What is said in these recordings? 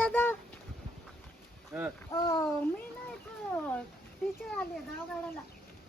दादा. हा, अं, मी ना इथं टीचर आली आहे गावगाड्याला.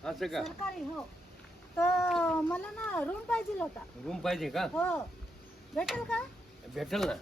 असं का? सरकारी हो. तर मला ना रूम पाहिजे होता. रूम पाहिजे का? हो. भेटेल का? भेटेल ना.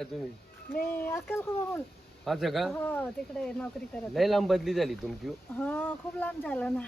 तुम्ही? मी अक्कलकोबाहून असं का? हो तिकडे नोकरी करत लय लांब बदली झाली तुमची हो. खूप लांब झालं ना.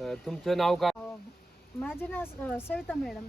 अं, तुमचं नाव काय अं, माझे ना अं, सविता मॅडम.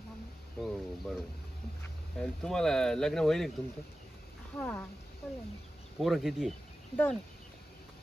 हो बरोबर. तुम्हाला लग्न होईल का तुमचं? हा बोला ना. पोरं किती दोन.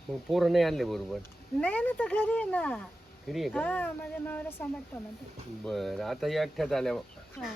मग पोरं नाही आणले बरोबर? नाही ना तर घरी आहे ना. घरी आहे का? हा माझ्या नवरा सांभाळतो ना ते. बरं आता या एकट्यात आल्या. हा.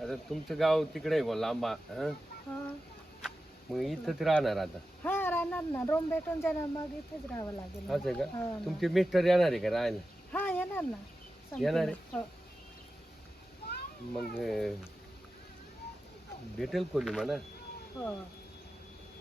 आता तुमचं गाव तिकडे आहे बुवा, लांबा हं? हा. मग इथंच राहणार आता? हा राहणार ना. रूम भेटून जाणार मग इथेच राहावं लागेल. असं आहे का? हा ना. तुमचे मिस्टर येणार आहे का राहायला? हा येणार ना. येणार संपूर्ण. हो. मग अं, भेटेल खोली म्हणा. हो.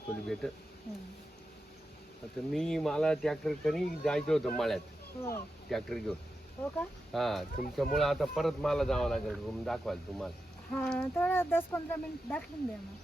खोली भेटेल हम्म. आता मी मला ट्रॅक्टर कधी जायचं होतं मळ्यात. हो. ट्रॅक्टर घेऊन. हो का? हा तुमच्यामुळं आता परत मला जावं लागेल रूम दाखवायला तुम्हाला. हा थोडा दस पंधरा मिनिट दाखवून द्या मग.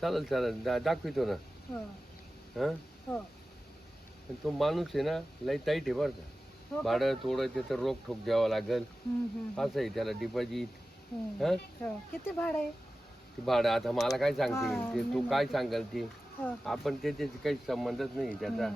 चालेल चालेल. दा दाखवितो ना. हो. हां? हो. पण तो माणूस आहे ना लई ताईट आहे बरं का. हो का? भाडं थोडं त्याचं रोख ठोक द्यावं लागेल. हम्म, हम्म, असं आहे त्याला डिपॉझिट हम्म. हां? हो. किती भाडं आहे? ते भाडं आता मला काय हा, सांगते ते तू काय सांगाल ते? हो. आपण त्याच्याशी काही संबंधच नाही त्याचा.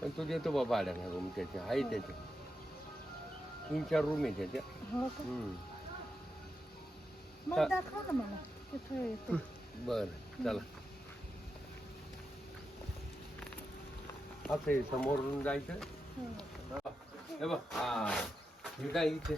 पण तो देतो बा भाड्याला रूम त्याच्या. आहे त्याच्या. तीन चार रूम आहे त्याच्या. हो का? हम्म. मग दाखव ना मला. तिथं येतो. बरं चला. असं आहे समोरून जायचं? हो. हे बघ हा. हे काय इथे?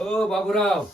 ओ बाबूराव.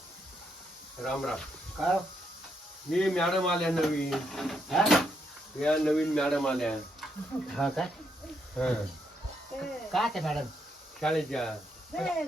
राम राम. मी मॅडम आल्या नवीन. हा? या नवीन मॅडम आल्या. हा काय हं. ते मॅडम? शाळेच्या.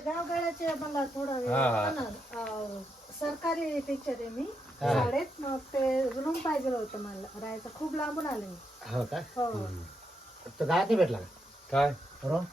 गावगाड्याचे मला थोडं वेळ हा, हा. हा ना, अं, सरकारी टीचर आहे मी. हा. शाळेत मग ते रूम पाहिजे होतं मला. राहायचं खूप लांबून आले मी. हो काय हो. तो गावात नाही भेटला का? काय? रूम?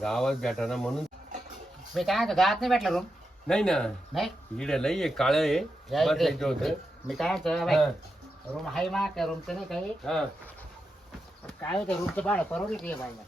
गावात भेटाना म्हणून. मी काय म्हणतो, गावात नाही भेटला रूम? नाही ना. नाही? इकडे लई आहे काळ आहे. या इकडे. बसायचं होतं. मी काय हा, रूम आहे मा काय रूमचं नाही काही? हा. काय होतं रूमचं भाडं परवडलं की बाईला?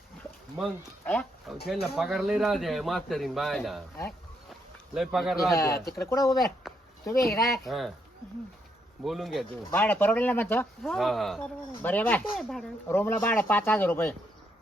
मग? हा? अहो, त्यांना पगार लई राहते मास्तरीन बायला. हा? लय पगार तिकडं- राहते तिकडे कुठं उभे? तुम्ही ना हा. बोलून घ्या तू भाडं परवडेल ना म्हणतो? हो हा. बरोबर. बरे बाय. भाडं? रूमला भाडं पाच हजार रुपये.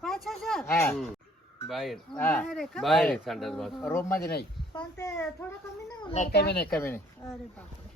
पाच हजार? हा. हम्म. बाहेर. हा. बाहेर आहे का? बाहेर आहे संडास रूममध्ये नाही. पण ते थोडं कमी नाही नाही होणार कमी नाही कमी नाही. का? अरे बापरे.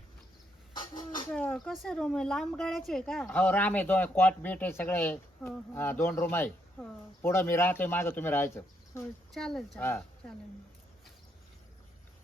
मग कसं रूम आहे? लांब गाड्याचे आहे का? हो राम आहे दोन कॉट बीट आहे सगळे. हो हो. हा, दोन रूम आहे. हो. पुढं मी राहतोय मागं तुम्ही राहायचं. हो चालेल हा. चालेल चालेल ना.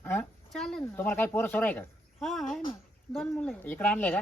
हा? चालेल ना. तुम्हाला काही पोरं सोर आहे का? हा आहे ना. दोन मुलं आहे इकडे आणले का?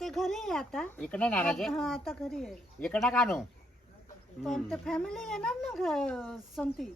ते घरी आहे आता. इकडे नाही आणायचे? हा आता घरी आहे. इकडे नका आणू. पण ते फॅमिली येणार ना घ- संगती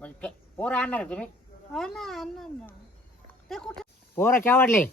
म्हणजे पोरं आणणार का तुम्ही? हो ना आणणार ना. ते कुठे? पोरं केव्हा वाढले?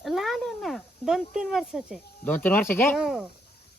लहान आहे ना दोन तीन वर्षाचे. दोन तीन वर्षाचे? हो.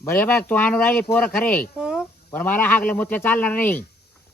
बरे बघ तू आणून राहिली पोरं खरे. हो. पण मला हागलं मुतलं चालणार नाही.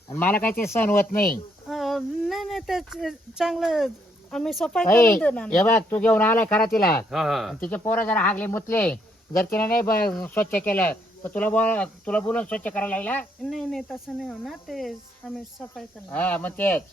आणि मला काही ते सहन होत नाही. अं, नाही नाही ते च- चांगलं आम्ही सफाई ऐ, करून देणार हे बघ तू घेऊन आलाय खरा तिला. हा हा. आणि तिचे पोरं जरा हागले मुतले. जर तिने नाही ब- स्वच्छ केलं तर तुला बोल तुला बोलून स्वच्छ करायला लागला नाही नाही तसं नाही होणार. ते आम्ही सफाई करणार. हा मग तेच.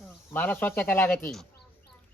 हो. मला स्वच्छता लागती.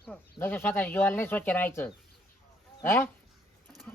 हो. नसं स्वतः जीवाला नाही स्वच्छ राहायचं. हा?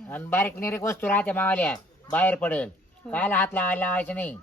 आणि बारीक निरीक वस्तू राहते मावाल्या. बाहेर पडेल. कायला हात लावायला लावायचं नाही.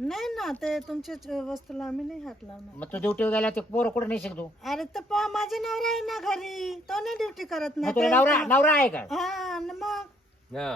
नाही ना ते तुमच्याच वस्तूला आम्ही नाही हात लावणार. मग तू ड्युटी गेला ते पोरं कुठं नाही शिकतो अरे तर पा माझे नवरा आहे ना घरी. तो नाही ड्युटी करत. ना मग तुला नवरा नवरा आहे का? हा न मग? हा.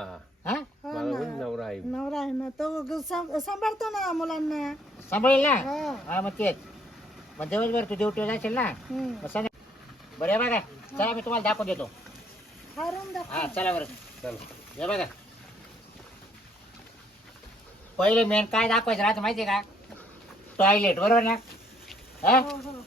हा? हो मला ना. पण नवरा आहे. नवरा आहे ना. तो ग- सांभ- सांभाळतो ना मुलांना. सांभाळेल ना? हा. हा मग तेच. मग दिवसभर तू ड्युटी जाशील ना? हम्म. मग संध्या बरं हे बघा. चला मी तुम्हाला दाखवून देतो. हा रूम दाखव. चला बरं. चल. हे बघा. पहिले मेन काय दाखवायचं राहतं माहिती आहे का? टॉयलेट बरोबर ना? हा? हो, हो, हो.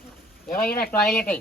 हे बघा इकडे टॉयलेट आहे.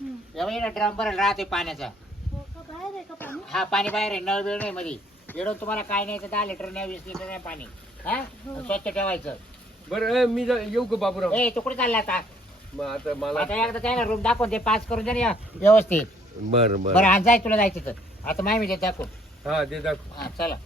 हम्म. हे बघा इकडे ड्रम भरेल राहते पाण्याचा. हो का? बाहेर आहे का पाणी? हा पाणी बाहेर आहे. नळ बिळ नाही मध्ये इकडून तुम्हाला काय नाही तर दहा लिटर नाही वीस लिटर नाही पाणी. हा? हो. स्वच्छ ठेवायचं. बरं ए, मी जा- येऊ का बाबूराव? ए तू कुठे चालला आता. मग आता मला आता एकदा त्याला रूम दाखवून ते पास करून दे ना व्यवस्थित. बरं बरं. बरं आज जाय तुला जायचं तर. आता हा ते दाखव. हा चला.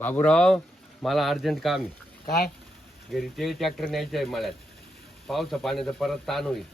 बाबूराव मला अर्जंट काम आहे. काय? घरी ते ट्रॅक्टर न्यायचं आहे मळ्यात पावसा पाण्याचा परत ताण होईल.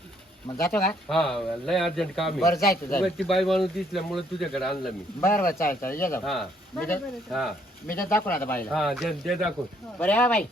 मग जातो का? हा लय अर्जंट काम बरं आहे जायचं जायचं. उगाच ती बाई माणूस दिसल्यामुळे तुझ्याकडे आणलं मी. बरं बरं चालेल चालेल ये जाऊ. हा. मी बरं तर बरं हा. मी तर दाखवून आता बाईला. हा ते ते दाखव बरं या बाई.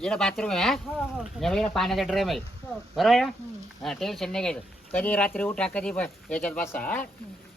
इकडं बाथरूम आहे हा? हो हो पाण्याचा ड्रेम आहे. हो. बरोबर आहे ना? हम्म. हा टेन्शन नाही घ्यायचं. कधी रात्री उठा कधी ब- याच्यात बसा हा.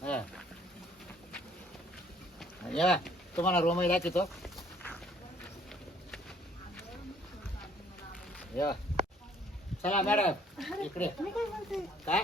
हा. या तुम्हाला रूम दाखवतो. या. चला मॅडम इकडे. मी काय म्हणते? काय?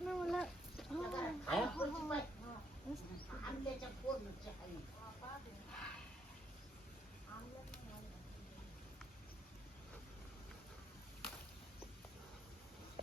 मी मला हा?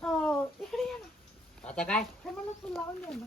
हो? इकडे या ना. आता काय? हे मला फुल लावून द्या ना.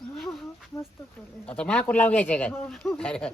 हो, हो, मस्त फुल आहे. आता लावून घ्यायचंय काय? हो. अरे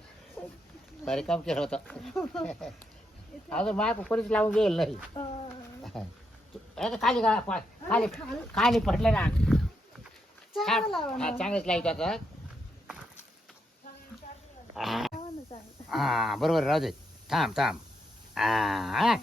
बरे काम केलं होतं. अजून माकूड कोणीच लावून घेईल नाही खाली पा- खाली खाली. पडलं ना चांगलं लावा हा ना चांगलंच लावतो आता हा. लावा ना चांगलं. हा बरोबर राहू दे थांब थांब हा हा.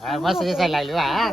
हा, मस्त दिसायला लागली हा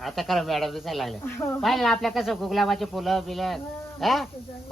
आता करा मॅडम दिसायला लागले हो. पाहिलं आपल्या कसं गुलाबाचे फुलं बिलं हा.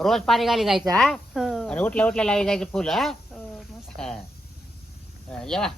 रोज पाणी घाली जायचं हा हो. आणि उठल्या उठल्या लावी जायचं फुल हा हो, मस्त. हा. हा, ये बा.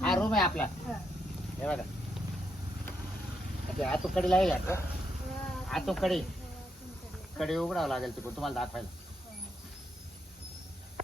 हा रूम आहे आपला हे बघा ते आतू कडी लागेल आता. आतू कडी कडी उघडावं लागेल तिकडे तुम्हाला दाखवायला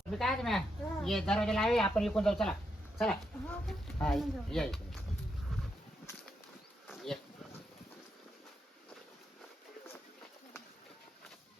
मी काय तुम्ही ये दरवाजा लावे आपण इकडून जाऊ चला चला हा या इकडे. ये.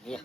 ये.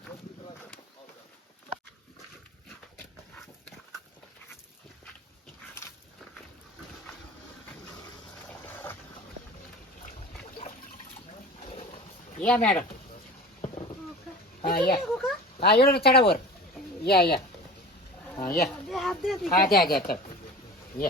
या मॅडम हो का? हा या निघू का? हा चढावर या या हा या दे, हात दे तिथे. हा द्या द्या चल या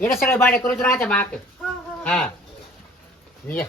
इकडे सगळे बाडे करून राहते माग हो, हो. हा या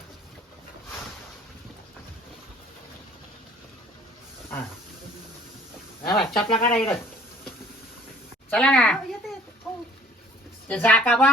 हा हा बा, चपला काढा इकडं चला ना हो, येते, येते. हो. ते जा का बा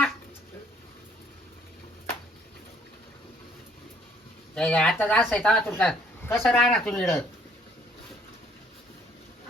आता असं आहे तेव्हा तुमचं कसं राहणार तुम्ही इकडं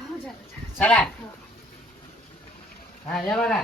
हो, झालं, झालं. चला हो. हा या बघा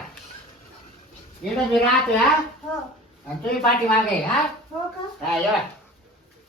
इकडं मी राहतोय हा हो. आणि तुम्ही पाठी मागे हा हो का? हा या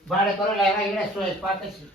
भाडे करून लावा इकडे सोय पाकशी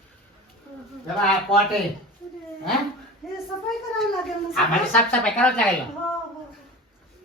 हो, हो. बघा हा पॉट आहे अरे, हा? हे सफाई करावी लागेल ना हा म्हणजे सगळं? साफसफाई करावंच लागेल हो, हो.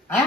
हा.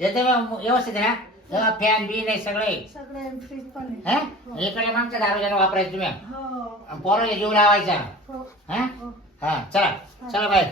येते व्यवस्थित आहे ना फॅन बी नाही सगळे. सगळे फ्रीज पण आहे. हा? हो. इकडे मागच्या दारोजानं वापरायचं तुम्ही. हो, पोराला जीव लावायचा. हो, हा? हो. हा चला. चला बाहेर.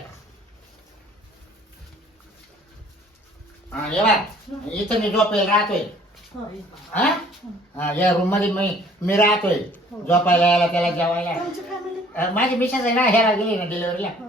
हा ये बाय इथं मी झोपेल राहतोय. हो. हा? हा. या रूममध्ये मी मी राहतोय. झोपायला यायला त्याला जेवायला. तुमची फॅमिली अ, माझी मिसेस आहे ना ह्याला गेली ना डिलिव्हरीला हो.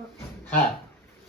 हा.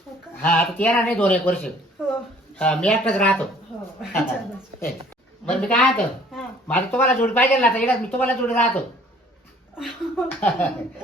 हो का? हा आता ती येणार नाही दोन एक वर्ष. हो. हा मी एकटाच राहतो हो. बरं मी काय राहतो हा. माझं तुम्हाला जोडी पाहिजे ना आता इकडं मी तुम्हाला जोडी राहतो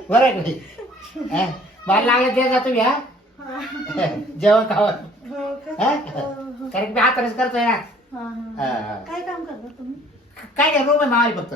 बरं आहे का नाही? हा? मला लागलं ते जा तुम्ही हा हा. जेवण खावं हो का? हा? हो, हो. कारण की मी हातानेच करतोय ना हा, हा, हा. हा. काय काम करता तुम्ही काय नाही रूम आहे मावाली फक्त.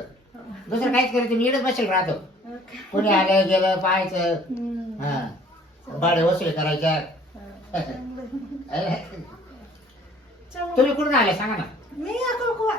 दुसरं काहीच करायचं मी इकडेच बसेल राहतो हो का? कोणी आलं गेलं पाहायचं हम्म. हा भाडे वसूल हा, चांगलं. तुम्ही कुठून आले? सांगा ना. मी अकोलकुवा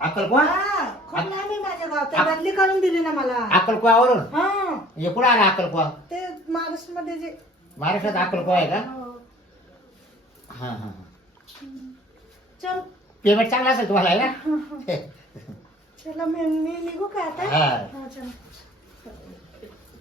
अक्कलकुवा? हा आहे माझ्या गाव ते बदली करून दिली ना मला. अक्कलकुवावरून? हा. हे कुठं आला अक्कलकुवा? ते महाराष्ट्रमध्ये जे महाराष्ट्रात अक्कलकुवा आहे का? हो. हा हा चल. पेमेंट चांगला असेल तुम्हाला आहे ना? चला मी मी निघू का आता? हा. हा, चला.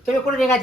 तुम्ही कुठे निघात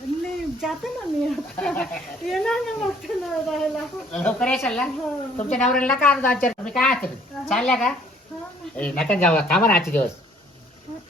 जाते ना मी आता. येणार ना मग ते न राहायला लवकर येशाल ना हो. तुमच्या नवऱ्याला का दोन चार मी काय असतं चालल्या का? हा. ए, नका जाऊ थांबा ना आजचे दिवस.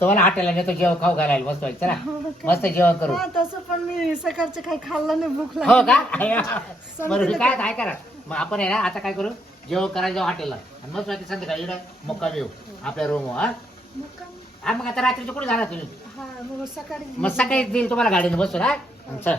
तुम्हाला हॉटेलला नेतो जेवण खाऊ घालायला. मस्त होईल. चला. हो का? मस्त जेवण करू. हा तसं पण मी सकाळचं काही खाल्लं नाही भूक हो लागली का बरं मी काय काय करा मग आपण आहे ना आता काय करू? जेवण करायला जाऊ हॉटेलला. आणि मग संध्याकाळी. इकडे मुक्काम येऊ आपल्या रूम हा? मग हा मग आता रात्रीचं कुठे झाला तुम्ही? हा मग सकाळी मग सकाळी देईल तुम्हाला गाडीने बसून हा? चल.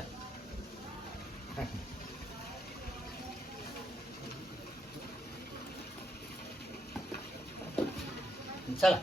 चला.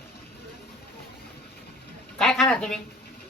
काय खाणार तुम्ही?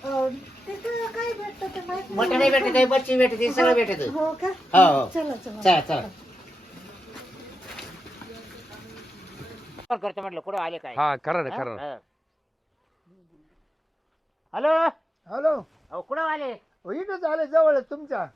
अं, तिथं काय भेटतं ते माहीत नाही. मटण भेटत आहे मच्छी भेटत आहे सगळं भेटत हो का? हो, हो. चला चला. चला चला. फोन करतो म्हटलं कुठं आले काय? हा करा ना करा ना. हा? हॅलो? हॅलो? अहो कुठं आले? हो, इथंच आले जवळ तुमच्या.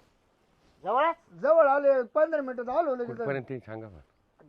जवळ जवळ आले पंधरा मिनिटात आलो लगेच. कुठपर्यंत ते सांगा मला.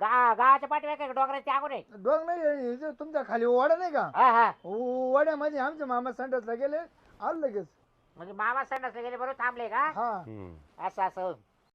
गा गावाच्या पाठीवर काय डोंगराच्या अगोदर आहे? डोंग नाही हे जे तुमच्या खाली वाडा नाही का? हा हा. वाड्यामध्ये आमचे मामा संडासला गेले आलो लगेच. म्हणजे मामा संडासला गेले बरोबर थांबले का? हा. हम्म. असं असं.